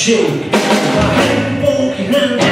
shake my hand, funky hand.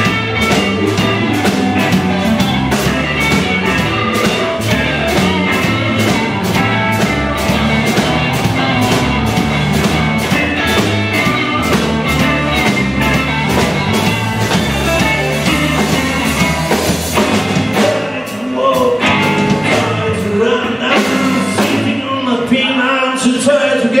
to turn to